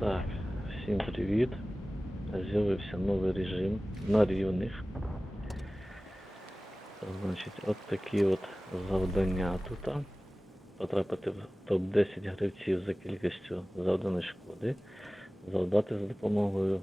Так, всім привіт. З'явився новий режим на рівних. Значить, от такі от завдання тут. Потрапити в топ-10 гравців за кількістю завданої шкоди. Завдати за допомогою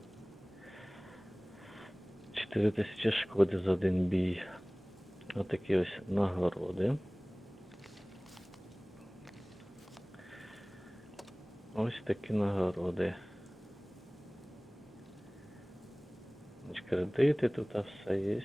4000 шкоди за один бій. От такі ось нагороди. Ось такі нагороди. Кредити тут все є.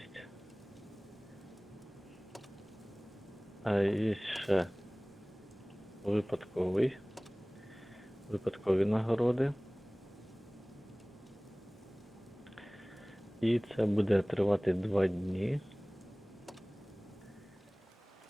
А є ще випадковий. Випадкові нагороди. І це буде тривати два дні.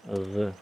З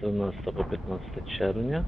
13 по 15 червня.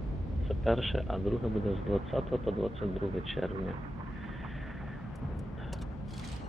Це перше, а друге буде з 20 по 22 червня.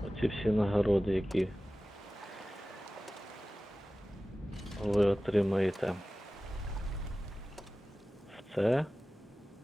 Оці всі нагороди, які ви отримаєте в це,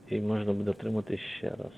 і можна буде отримати ще раз.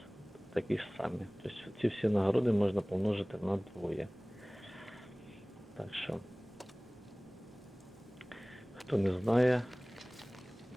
Такі ж самі. Тобто ці всі нагороди можна помножити на двоє. Так що, хто не знає,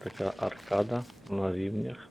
така аркада на рівнях.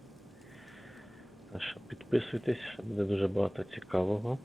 Так що підписуйтесь, буде дуже багато цікавого.